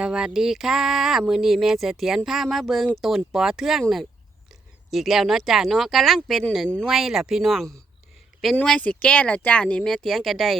สวัสดีค่ะ มือนี้แม่เสถียรพามาเบิงต้นปอเทืองน่ะอีกแล้วเนาะจ้าเนาะกำลังเป็นหน่วยล่ะพี่น้อง เป็นหน่วยสิแก่แล้วจ้านี่แม่เถียงก็ได้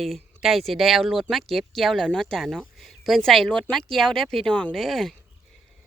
ใกล้สิได้เอารถมาเก็บเกี่ยวแล้วเนาะจ้าเนาะเพิ่นใส่รถมาเกี่ยวเด้อพี่น้องเด้อ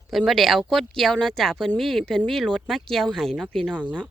เพิ่นบ่ได้เอาโคตรเกี่ยวเนาะจ้าเพิ่นมีเพิ่นมีรถมาเกี่ยวให้เนาะพี่น้องเนาะ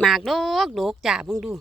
หมากโดกโดกจ้าเบิ่งดู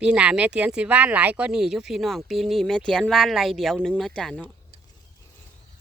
ปีหน้าแม่เทียนสิว่านหลายกว่านี้อยู่พี่น้อง ปีนี้แม่เทียนว่านไรเดียวหนึงเนาะจ้าเนาะ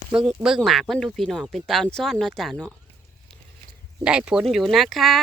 เบิ่งเบิ่งหมากมันดูพี่น้องเป็นตอนซ่อนเนาะจ้าเนาะได้ผลอยู่นะคะ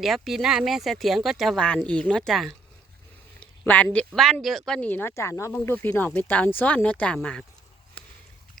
เดี๋ยวปีหน้าแม่เสถียรก็จะหวานอีกเนาะจ้าหวานเยอะหว่านเยอะก็หนีเนาะจ้าเนาะเบิ่งดูพี่น้องเป็นตอนซ่อนเนาะจ้าหมาก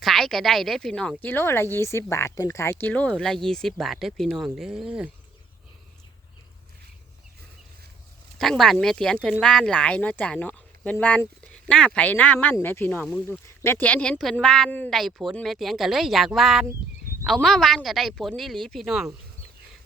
ขายก็ได้ได้พี่น้องกิโลละยี่สิบบาทเป็นขายกิโลละยี่สิบบาทเด้อพี่น้องเด้อทั้งบ้านแม่เถียนเพิ่นว่านหลายเนาะจ้าเนาะเพิ่นว่าน หน้าไผหน้ามั่นแม่พี่น้องมึงดูแม่เถียนเห็นเพิ่อนวานได้ผลแม่เถียนก็เลยอยากวาน เอามาวานก็ได้ผลนี่หลีพี่น้อง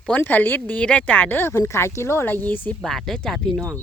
ผลผลิตดีได้จ้าเด้อเพิ่นขายกิโลละยี่สิบบาทเด้อจ้าพี่น้อง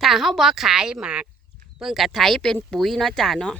ถ้าเฮาบ่ขายหมาก เพิ่นก็ไถเป็นปุ๋ยเนาะจ้าเนาะ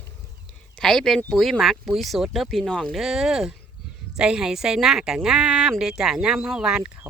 ไถเป็นปุ๋ยหมักปุ๋ยสดเด้อพี่น้องเด้อใส่ไห้ใส่หน้าก็งามเด้อจ้าย่ามเฮาวานเขา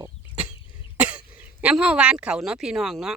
ย่ามเฮาวานเขาเนาะพี่น้องเนาะ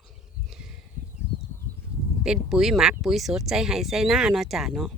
เป็นปุ๋ยหมักปุ๋ยสดใส่ไห้ใส่หน้าเนาะจ้าเนาะ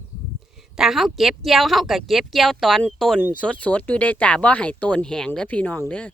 แต่เฮาเก็บเกี่ยวเฮาก็เก็บเกี่ยวตอนต้นสดสดอยู่ได้จ้าบ่ให้ต้นแห้งเด้อพี่น้องเด้อ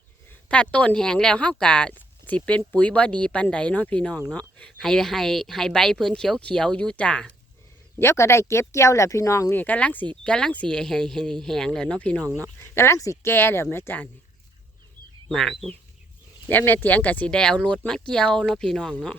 ถ้าต้นแห้งแล้วเฮาก็สิเป็นปุ๋ยบ่ดีปานใดเนาะพี่น้องเนาะให้ให้ให้ใบเพิ่นเขียวเขียวอยู่จ้าเดี๋ยวก็ได้เก็บเกี่ยวแล้วพี่น้องนี่กำลังสิกำลังสิให้ให้แห้งแล้วเนาะพี่น้องเนาะกำลังสิแก่แล้วแม่จ้านหมากเดี๋ยวแม่เถียงก็สิได้เอารถมาเกี่ยวเนาะพี่น้องเนาะ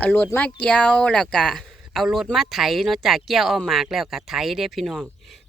เอารถมาเกี่ยวแล้วก็เอารถมาไถเนาะจ้าเกี่ยวเอาหมากแล้วก็ไถเด้พี่น้อง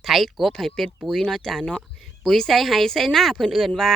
ไถกบให้เป็นปุ๋ยเนาะจ้าเนาะปุ๋ยใส่ไห้ใส่หน้าเพิ่อนเอื่นว่า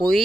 ปุ๋ย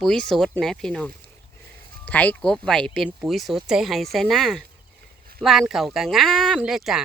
ปุ๋ยสดแหมพี่น้อง ไถกบไว้เป็นปุ๋ยสดใส่ไห้ใส่หน้าว่านเขาก็งามเด้อจ้า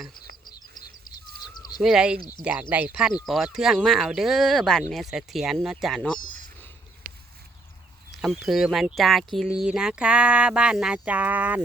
เวลาอยากได้พันธุ์ปอเทืองมาเอาเด้อบ้านแม่เสถียรเนาะจ้าเนาะ อำเภอมันจาคีรีนะคะ บ้านนาจาร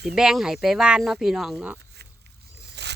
สิแบ่งให้ไปว่านเนาะพี่น้องเนาะ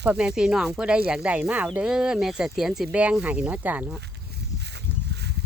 พ่อแม่พี่น้องผู้ใดอยากได้มาเอาเด้อแม่เสถียรสิแบ่งให้เนาะจ้าเนาะ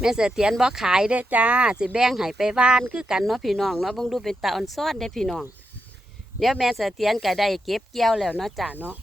แม่เสถียรบ่ขายเด้จ้า สิแบ่งให้ไปว่านคือกันเนาะพี่น้องเนาะบิ่งดูเป็นตาอ่อนซ้อนได้พี่น้องเดี๋ยวแม่เสถียรก็ได้เก็บเกี่ยวแล้วเนาะจ้าเนาะ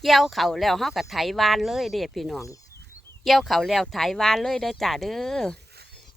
เกี่ยวเขาแล้วเฮาก็ไถว่านเลยเด้อพี่น้อง เกี่ยวเขาแล้วไถวานเลยเด้อจ้าเด้อ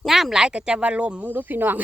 งามหลายก็จะว่าลมมึงดูพี่น้อง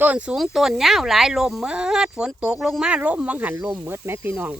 ต้นสูงต้นยาวหลายลมเมิดฝนตกลงมาลมบังหันลมเมิดไหมพี่น้อง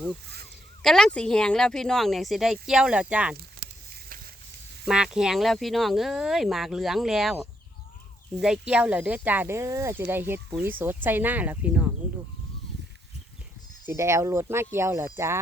กำลังสีแหงแล้วพี่น้องเนี่ยสิได้เกี่ยวแล้วจ้าหมากแหงแล้วพี่น้องเอ้ยหมากเหลืองแล้วได้เกี่ยวแล้วเด้อจ้าเด้อสิได้เฮ็ดปุ๋ยสดใส่หน้าแล้วพี่น้องมึงดูสิได้เอารถมาเกี่ยวแล้วจ้า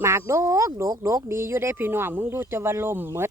หมากโดกโดกโดกดีอยู่ได้พี่น้องมึงดูจะว่าลมหมด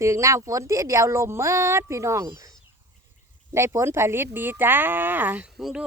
ถึงหน้าฝนที่เดียวลมหมดพี่น้อง ได้ผลผลิตดีจ้ามึงดู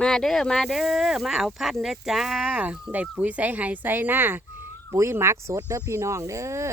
มาเด้อมาเด้อมาเอาพันเด้อจ้า ได้ปุ๋ยใส่ไห้ใส่หน้า ปุ๋ยหมักสดเด้อพี่น้องเด้อ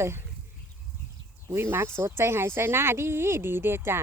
ปุ๋ยหมักสดใส่ไห้ใส่หน้าดีดีเด้อจ้า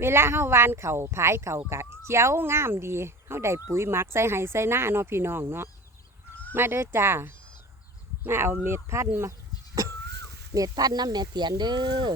เวลาเฮาวานเขาผายเข่ากะเขียวงามดีเฮาได้ปุ๋ยหมักใส่ไห้ใส่หน้าเนาะพี่น้องเนาะ มาเด้อจ้า มาเอาเม็ดพันมา เม็ดพันน้ำแม่เถียนเด้อ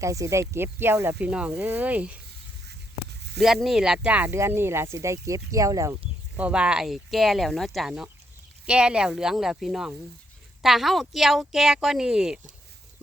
ไก่สิได้เก็บเกี่ยวแล้วพี่น้องเอ้ย เดือนนี้ล่ะจ้า เดือนนี้ล่ะสิได้เก็บเกี่ยวแล้ว เพราะว่าไอ้แก่แล้วเนาะจ้าเนาะ แก่แล้วเหลืองแล้วพี่น้อง ถ้าเฮาเกี่ยวแก่ก็นี่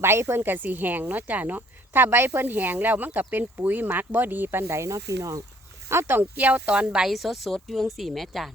ใบเพิ่นก็สิแห้งเนาะจ้าเนาะ ถ้าใบเพิ่นแห้งแล้วมันก็เป็นปุ๋ยหมักบ่ดีปานใดเนาะพี่น้อง เอาต้องเกี่ยวตอนใบสดๆอยู่จังสี่แม่จาน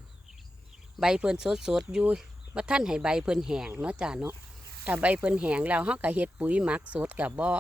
ใบเพิ่นสดๆอยู่ว่าท่านให้ใบเพิ่นแห้งเนาะจ้าเนาะถ้าใบเพิ่นแห้งแล้วเฮาก็เฮ็ดปุ๋ยหมักสดกับบ่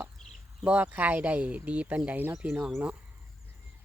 บ่คายได้ดีปานใดเนาะพี่น้องเนาะ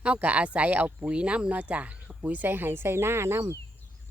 เฮาก็อาศัยเอาปุ๋ยน้ำเนาะจ้าปุ๋ยใส่ไห้ใส่หน้าน้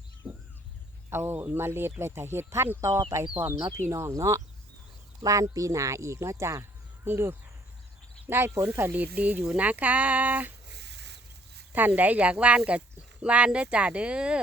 ำเอามาเล็ดไว้ถ้าเฮ็ดพันธุ์ต่อไปพร้อมเนาะพี่น้องเนาะหว่านปีหนาอีกเนาะจ้ามึงดู ได้ผลผลิตดีอยู่นะคะท่านใดอยากว่านกับว่านเด้อจ้าเด้อ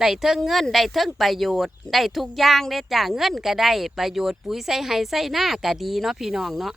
ได้เทิงเงินได้เทิงประโยชน์ได้ทุกอย่างเด้จ้าเงินก็ได้ประโยชน์ปุ๋ยใส่ให้ใส่หน้าก็ดีเนาะพี่น้องเนาะ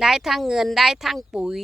ได้ทั้งเงินได้ทั้งปุ๋ย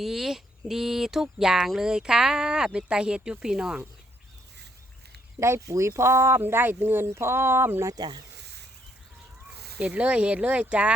ดีทุกอย่างเลยค่ะเป็นตาเฮ็ดอยู่พี่น้อง ได้ปุ๋ยพร้อมได้เงินพร้อมเนาะจ้ะเห็ดเลยเห็ดเลยจ้า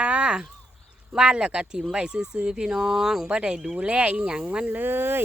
ว่านแล้วก็ถิ่มไว้ซื้อๆพี่น้องบ่ได้ดูแลอีหยังมันเลย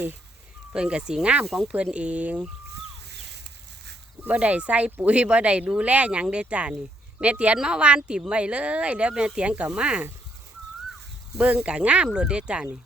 เพิ่นก็สีงามของเพิ่นเอง บ่ได้ใส่ปุ๋ยบ่ได้ดูแลหยังเด้จ้านี่แม่เตียนมาวานถิ่มไว้เลย แล้วแม่เตียนก็มาเบิ่งก็งามเลยเด้จ้านี่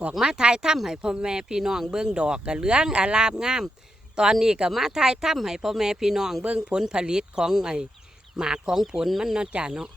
ออกมาทายถ้ำให้พ่อแม่พี่น้องเบิ้งดอกกับเหลืองอารามงาม ตอนนี้ก็มาทายถ้ำให้พ่อแม่พี่น้องเบิ้งผลผลิตของไอ้หมากของผลมันเนาะจ้ะเนาะ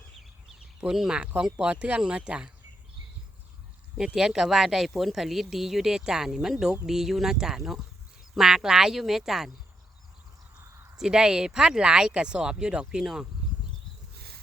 ผลหมากของปอเทืองเนาะจ้ะเนี่ยเตียนก็ว่าได้ผลผลิตดีอยู่เด้จ้านี่มันดกดีอยู่เนาะจ้ะเนาะหมากหลายอยู่แม่จ้าน สิได้พัดหลายกระสอบอยู่ดอกพี่น้อง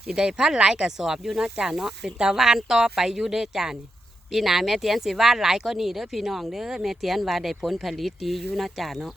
สิได้พัดหลายกระสอบอยู่เนาะจ้ะเนาะเป็นตะวันต่อไปอยู่เด้จ้านี่ปีหนาแม่เทียนสิว่าหลายก็นี่เด้อพี่น้องเด้อแม่เทียนว่าได้ผลผลิตดีอยู่เนาะจ้าเนาะ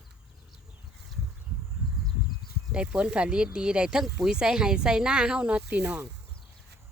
ได้ผลผลิตดีได้ทั้งปุ๋ยใส่ไห้ใส่หน้าเฮาเนาะพี่น้อง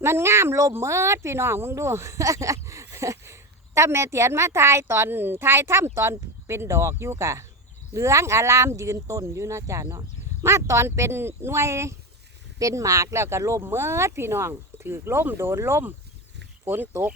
มันงามลมเมิดพี่น้องมึงดูถ้าแม่เทียนมาทายตอนทายถ้ำตอนเป็นดอกอยู่กะเหลืองอารามยืนต้นอยู่นาะจ้าเนาะ มาตอนเป็นหน่วยเป็นหมากแล้วก็ล่มเมิดพี่น้องถือล่มโดนล่มฝนตก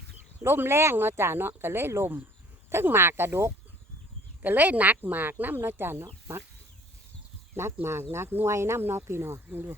ลมแรงเนาะจ้าเนาะก็เลยล่มทั้งหมากกระดก ก็เลยหนักหมากน้ำเนาะจ้าเนาะมักหนักหมากหนักหน่วยน้ำเนาะพี่น้องดู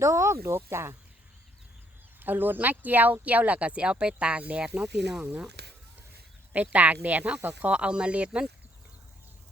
โดกโดกจ้าเอารถมาเกี่ยวเกี่ยวแล้วก็สิเอาไปตากแดดเนาะพี่น้องเนาะไปตากแดดเขาก็คอเอามาเล็ดมัน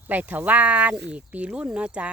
ไปถวานอีกปีรุ่นเนาะจ้า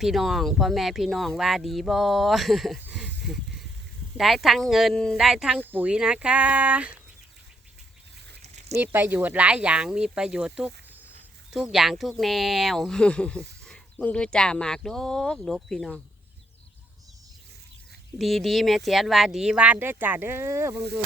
พี่น้องพ่อแม่พี่น้องว่าดีบอได้ทั้งเงินได้ทั้งปุ๋ยนะคะ มีประโยชน์หลายอย่างมีประโยชน์ทุกทุกอย่างทุกแนว มึงดูจ่าหมากดกดกพี่น้อง ดีดีแม่เทียนว่าดีวานเด้อจ่าเด้อมึงดู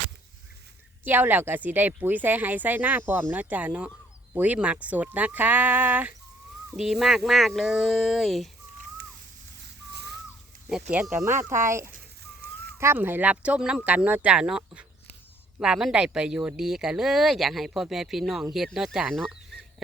เกี่ยวแล้วก็สิได้ปุ๋ยใส่ไห้ใส่หน้าพร้อมเนาะจ่าเนาะปุ๋ยหมักสดนะคะ ดีมากมากๆเลย แม่ยเทียนกับมาไทยทำให้รับชมน้ำกันเนาะจ้าเนาะว่ามันได้ประโยชน์ดีกันเลย อยากให้พ่อแม่พี่น้องเฮ็ดเนาะจ้าเนาะ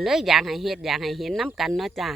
เลยอยากให้เฮ็ดอยากให้เห็นน้ำกันเนาะจ้า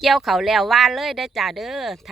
เกี่ยวเขาแล้วว่าเลยได้จ้าเด้อไถ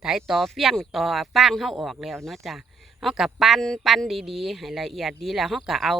ไถต่อเฟี้ยงต่อฟางเฮาออกแล้วเนาะจ้าเฮากับปั้นปั้นดีๆ ให้ละเอียดดีแล้วเฮาก็เอา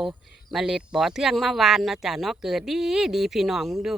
เมล็ดปอเทืองมาวานเนาะจ้าเนาะเกิดดีดีพี่น้องมึงดู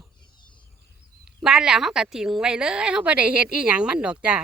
วานแล้วเฮาก็ทิ้งไว้เลยเฮาบ่ได้เฮ็ดอีหยังมันดอกจ้า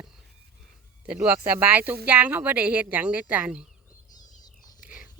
สะดวกสบายทุกอย่างเขาไม่ได้เฮ็ดหยังเด้จาน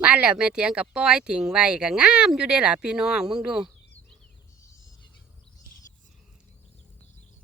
มานแล้วแม่เทียงกับป้อยทิ้งไว้ก็งามอยู่เด้ล่ะพี่น้องมึงดู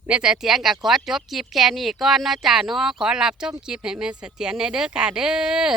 แม่เสถียรก็ขอจบคลิปแค่นี้ก่อนเนาะจ้าเนาะขอรับชมคลิปให้แม่เสถียรในเด้อค่ะเด้อ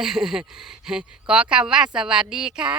ขอคำว่าสวัสดีค่ะ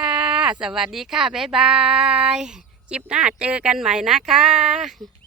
สวัสดีค่ะบ๊ายบาย คลิปหน้าเจอกันใหม่นะคะ